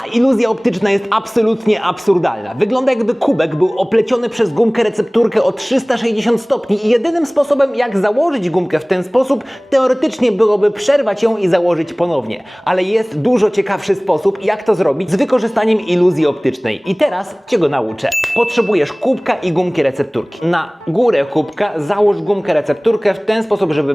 Ta iluzja optyczna jest absolutnie absurdalna. Wygląda jakby kubek był opleciony przez gumkę recepturkę o 360 stopni i jedynym sposobem jak założyć gumkę w ten sposób teoretycznie byłoby przerwać ją i założyć ponownie. Ale jest dużo ciekawszy sposób jak to zrobić z wykorzystaniem iluzji optycznej. I teraz Cię go nauczę. Potrzebujesz kubka i gumki recepturki. Na górę kubka załóż gumkę recepturkę w ten sposób, żeby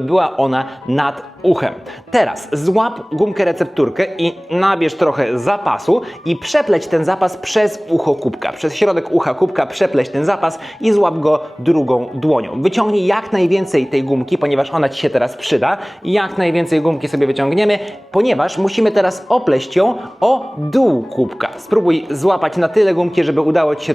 była ona nad uchem. Teraz złap gumkę recepturkę i nabierz trochę zapasu i przepleć ten zapas przez ucho kubka. Przez środek ucha kubka przepleć ten zapas i złap go drugą dłonią. Wyciągnij jak najwięcej tej gumki, ponieważ ona Ci się teraz przyda. Jak najwięcej gumki sobie wyciągniemy, ponieważ musimy teraz opleść ją o dół kubka. Spróbuj złapać na tyle gumki, żeby udało Ci się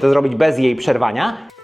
to zrobić bez jej przerwania.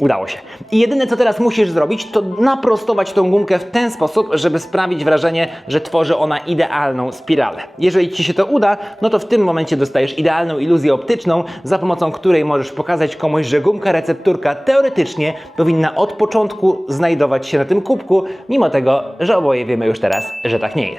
Udało się. I jedyne co teraz musisz zrobić, to naprostować tą gumkę w ten sposób, żeby sprawić wrażenie, że tworzy ona idealną spiralę. Jeżeli Ci się to uda, no to w tym momencie dostajesz idealną iluzję optyczną, za pomocą której możesz pokazać komuś, że gumka recepturka teoretycznie powinna od początku znajdować się na tym kubku, mimo tego, że oboje wiemy już teraz, że tak nie jest.